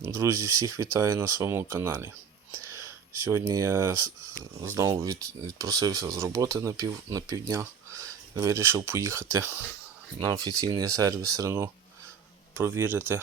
Друзі, всіх вітаю на своєму каналі. Сьогодні я знову відпросився з роботи на, пів, на півдня. Вирішив поїхати на офіційний сервіс Renault, провірити,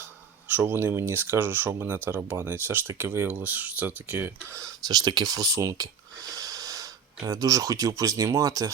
що вони мені скажуть, що мене тарабанить. Все ж таки виявилося, що це таки, це ж таки форсунки. Е, Дуже хотів познімати,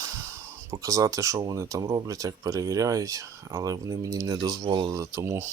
показати, що вони там роблять, як перевіряють, але вони мені не дозволили, тому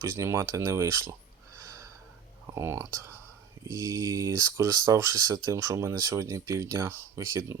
познімати не вийшло. От. І скориставшися тим, що в мене сьогодні півдня вихід...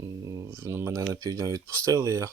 мене на півдня відпустили, я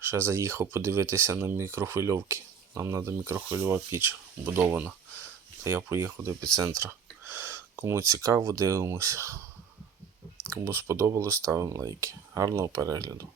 ще заїхав подивитися на мікрохвильовки. Нам треба мікрохвильова піч будована. Та я поїхав до епіцентра. Кому цікаво, дивимося. Кому сподобалось, ставимо лайки. Гарного перегляду.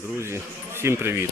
Друзі, всім привіт.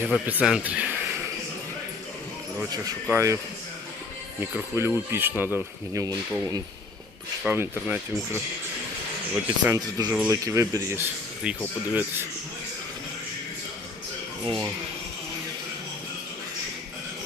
Я в епіцентрі. Коротше, шукаю мікрохвильову піч, треба мені вмонтовану. Почитав в інтернеті мікро. В епіцентрі дуже великий вибір є. Приїхав подивитися. О.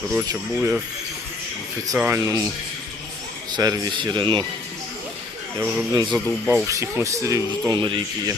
Коротше, був я в офіціальному сервісі Рено. Я вже блин, задовбав всіх майстерів в Житомирі, які є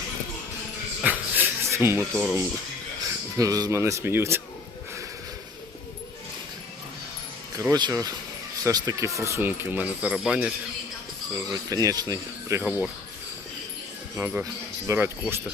з цим мотором. Вже з мене сміються. Коротше, все ж таки форсунки в мене тарабанять. Це вже конечний приговор. Треба збирати кошти.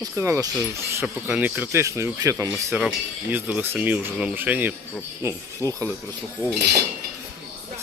Ну, сказали, що ще поки не критично, і взагалі там мастера їздили самі вже на машині, ну, слухали, прислуховувалися.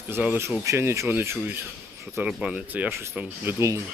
Сказали, що взагалі нічого не чують, що тарабанить. Це я щось там видумую.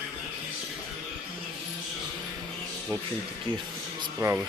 В общем, такі справи.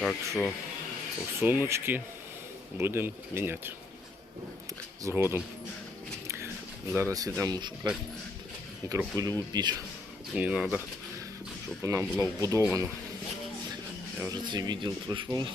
Так що сумочки будемо міняти згодом. Зараз йдемо шукати мікрохвильову піч. Мені треба, щоб вона була вбудована. Я вже цей відділ пройшов.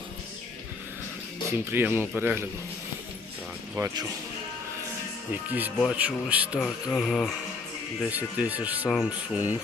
Всім приємного перегляду. Так, бачу. Якісь бачу ось так, ага. 10 тисяч Samsung.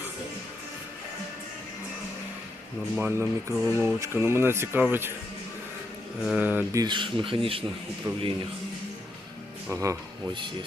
Нормальна мікроволновочка. Ну, мене цікавить е, більш механічне управління. Ага, ось є.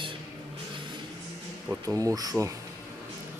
Тому що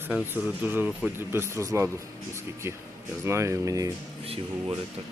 сенсори дуже виходять без розладу, наскільки я знаю, мені всі говорять так.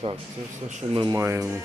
Так, це все, що ми маємо.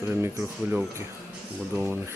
Три мікрохвильовки будованих.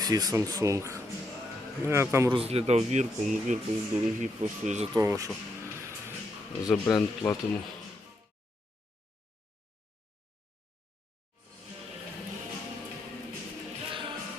Всі Samsung. Ну, я там розглядав вірку, ну вірку дорогі просто із-за того, що за бренд платимо.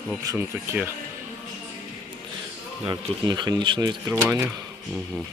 В общем таке. Так, тут механічне відкривання. Угу.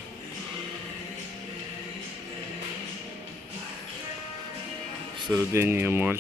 Всередині емаль.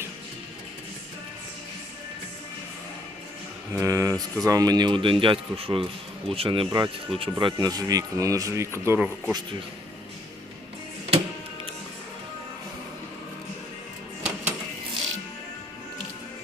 Сказав мені один дядько, що лучше не брати, лучше брати нержавійку. Ну нержавійка дорого коштує.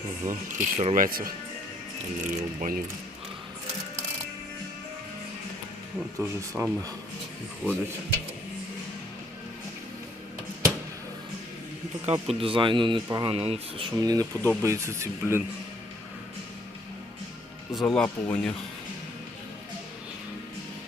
Ага, щось рветься. Там його баню. Ну, то же саме виходить. Ну, Така по дизайну непогана. Ну, що мені не подобається ці, блін, залапування.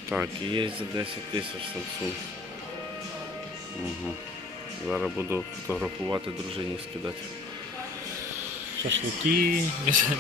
Так, і є за 10 тисяч Samsung. Угу. Зараз буду фотографувати дружині скидати. Шашлики, м'ясна.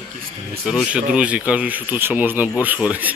Якісь там Коротше, друзі кажуть, що тут ще можна борщ варити.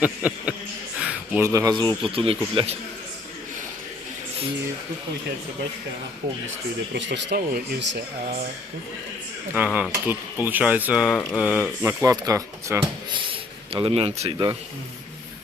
можна газову плиту не купляти. І тут, виходить, бачите, вона повністю йде. Просто вставили і все. А тут Ага, тут виходить е, накладка, це елемент цей, да?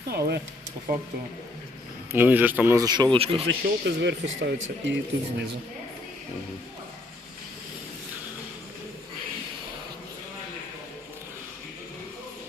ну, але по факту Ну він же ж там на защолочках. тут защолка зверху ставиться і тут знизу.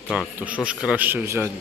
Так, то що ж краще взяти?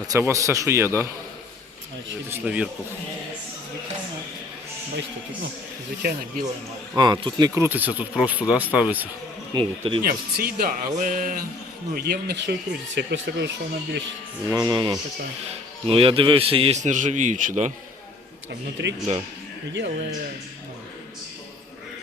А це у вас все, що є, так? Да? Звичайно, бачите, тут ну, звичайно білої мало. А, тут не крутиться, тут просто да, ставиться. Ну, Ні, в цій да, але ну, є в них що і крутиться. Я просто кажу, що вона більш Ну, ну, ну. така. Ну я дивився, є нержавіючі, да? А внутрі Да. є, але ну,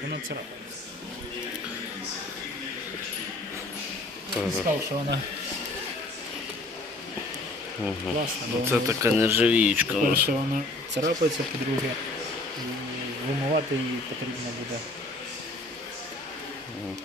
вона царапається. Я сказав, що вона Бо Це така нержавіючка. по-перше, вона царапається, по-друге, вимивати її потрібно буде.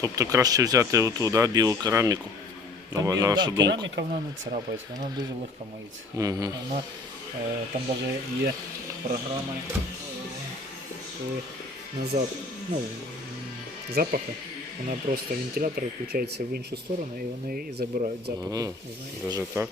Тобто краще взяти оту, да, білу кераміку. Там на вашу да, думку. Кераміка вона не царапається, вона дуже легко миється. Угу. Вона, е, там навіть є програма, е, коли на зап... ну, запахи, вона просто вентилятор включається в іншу сторону і вони і забирають запахи. Ага. Даже так.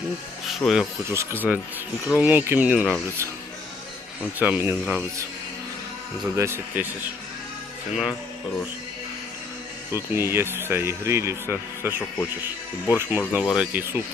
Ну, що я хочу сказати? Мікроволновки мені нравляться. Оця мені нравиться. За 10 тисяч. Ціна хороша. Тут мені є все, і гриль, і все, все, що хочеш. І борщ можна варити, і суп.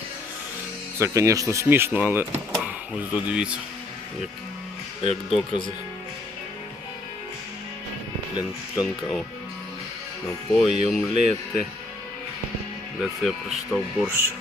Це, звісно, смішно, але ось додивіться, як, як докази. Плен, пленка, о. Напої, омлети. Де це я прочитав борщ?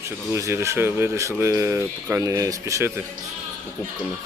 Коротше, друзі, рішили, вирішили поки не спішити з покупками.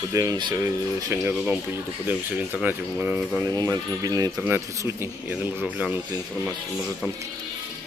Подивимося, е, сьогодні я додому поїду, подивимося в інтернеті, бо в мене на даний момент мобільний інтернет відсутній. Я не можу глянути інформацію, може там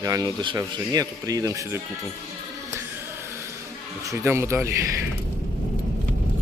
реально дешевше. Ні, то приїдемо сюди купимо. Так що йдемо далі.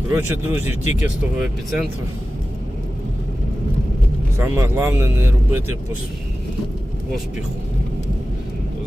Коротше, друзі, втік я з того епіцентру. Саме головне не робити поспіху.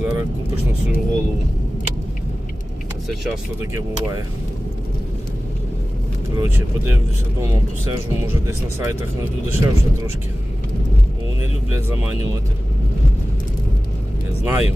Зараз купиш на свою голову. Це часто таке буває. Коротше, подивлюся вдома, посежу, може десь на сайтах знайду дешевше трошки. Бо вони люблять заманювати. Я знаю.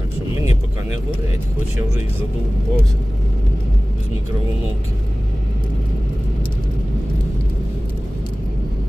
Так що мені поки не горить, хоч я вже і задовбався без мікроволновки.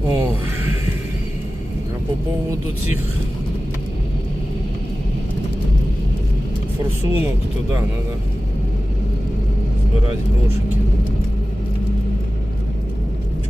О, а по поводу цих форсунок, то да, треба збирати грошики.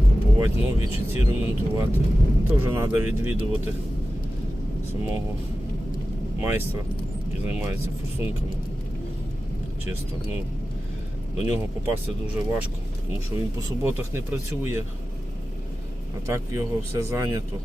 Купувати нові, чи ці ремонтувати. Теж треба відвідувати самого майстра, який займається форсунками. Чисто. Ну, до нього попасти дуже важко, тому що він по суботах не працює. А так його все зайнято.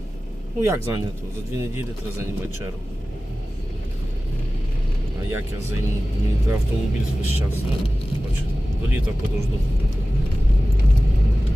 Ну як зайнято? За дві неділі треба займати чергу. А як я займу? Мені треба автомобіль весь час. Ну, хоч до літа подожду.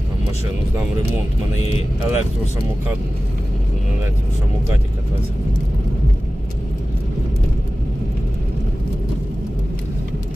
Там машину здам ремонт. У мене є електросамокат. На електросамокаті кататися.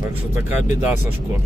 Так що така біда, Сашко.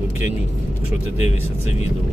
Лук'янюк, якщо ти дивишся це відео.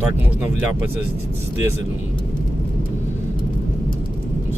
Так можна вляпатися з дизелем.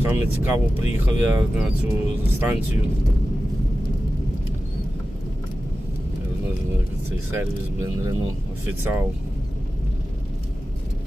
Саме цікаво, приїхав я на цю станцію. Цей сервіс, блин, Рено, офіціал.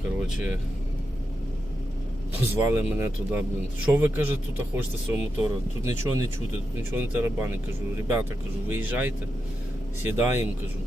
Коротше, позвали мене туди, блин. Що ви каже, тут хочете свого мотора? Тут нічого не чути, тут нічого не тарабани. Кажу, ребята, кажу, виїжджайте, сідаємо, кажу,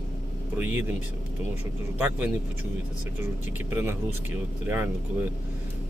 проїдемося. Тому що кажу, так ви не почуєте. Це кажу, тільки при нагрузці. От реально, коли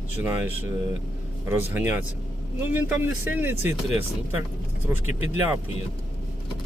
починаєш е, розганятися. Ну він там не сильний цей трес, ну так трошки підляпує.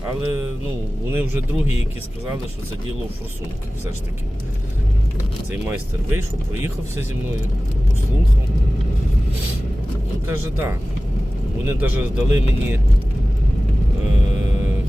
Але ну, вони вже другі, які сказали, що це діло в форсунках все ж таки. Цей майстер вийшов, проїхався зі мною, послухав. Він каже, так. Да. Вони навіть дали мені. Е,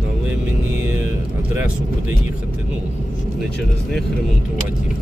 дали мені адресу, куди їхати, ну, щоб не через них ремонтувати їх,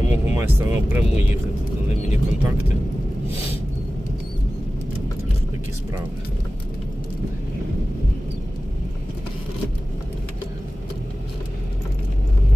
самого майстра напряму їхати. Дали мені контакти. Так такі справи.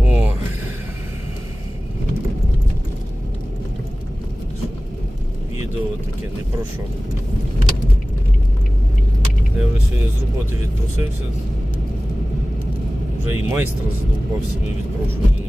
О. Відео таке не про що. Я вже сьогодні з роботи відпросився. Вже і майстра задовбався, ми відпрошуємо.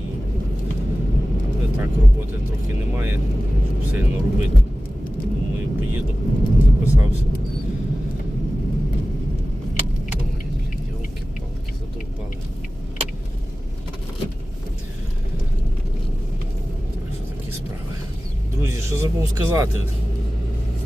Так роботи трохи немає. щоб сильно робити. Думаю, поїду, записався. Йолки-палки, задовбали. Що такі справи. Друзі, що забув сказати?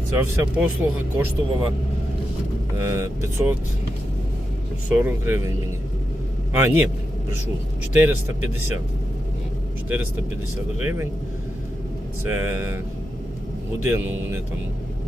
Ця вся послуга коштувала е, 540 гривень мені. А, ні, брешу, 450. Ну, 450 гривень. Це годину вони там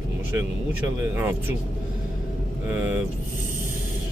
ту машину мучили. А, в цю, е,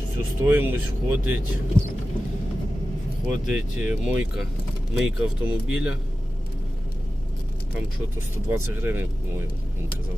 в цю стоїмость входить, входить е, мойка, мийка автомобіля. Там що то 120 гривень, по-моєму, він казав.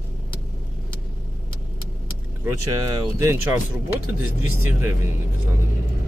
Коротше, один час роботи десь 200 гривень вони казали мені.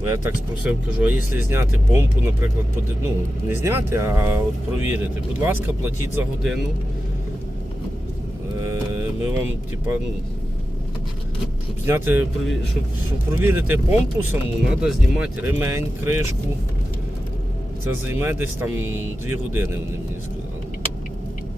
Бо я так спросив, кажу, а якщо зняти помпу, наприклад, ну, не зняти, а от провірити, будь ласка, платіть за годину. Е, Ми вам, типа, ну, щоб зняти, щоб, щоб провірити помпу саму, треба знімати ремень, кришку. Це займе десь там 2 години, вони мені сказали.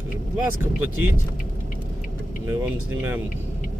Кажу, будь ласка, платіть, ми вам знімемо.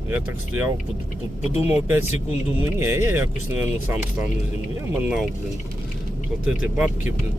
Я так стояв, под- под- подумав 5 секунд, думаю, ні, я якось, напевно, сам стану зніму. Я манав, блін. Платити бабки, блін.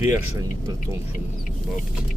Бешені при тому, що бабки.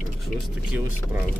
Так, що ось такі ось справи.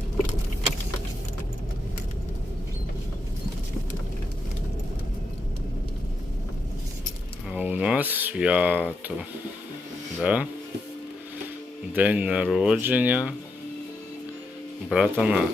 А у нас свято. Да? День народження братана.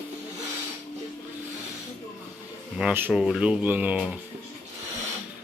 Нашого улюбленого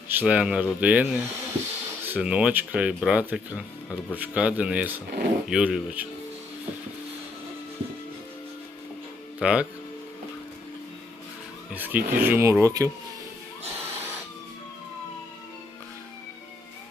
члена родини, синочка і братика Гарбачка Дениса Юрійовича. Так? І скільки ж йому років?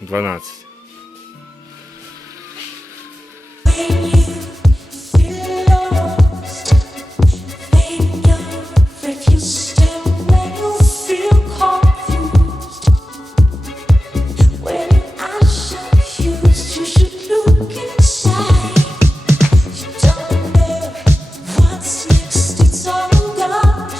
12.